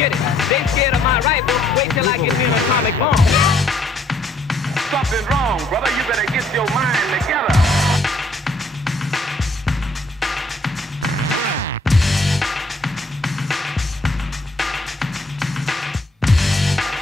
get it. They scared of my rifle. Wait till I get me an atomic bomb. Something wrong, brother. You better get your mind together.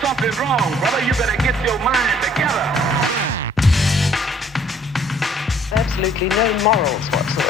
Something wrong, brother. You better get your mind together. Absolutely no morals whatsoever.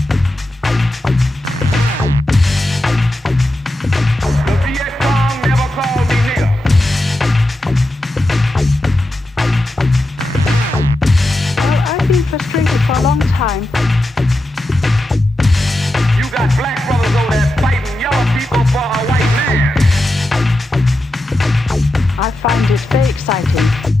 find it very exciting.